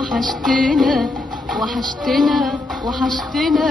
وحشتنا وحشتنا وحشتنا.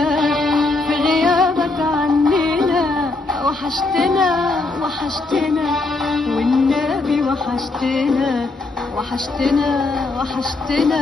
في غيابك عننا وحشتنا وحشتنا. والنبي وحشتنا وحشتنا وحشتنا.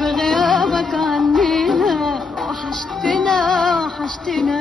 في غيابك عننا وحشتنا وحشتنا.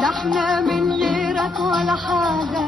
ده إحنا من غيرك ولا حاجة.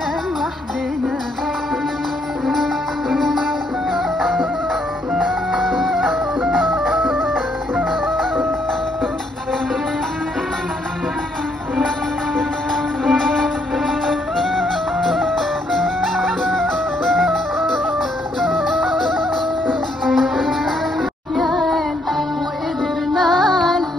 كنا لوحدنا.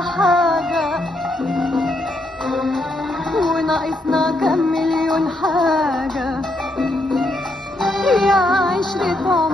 حاجة وناقصنا كم مليون حاجة. يا عشرة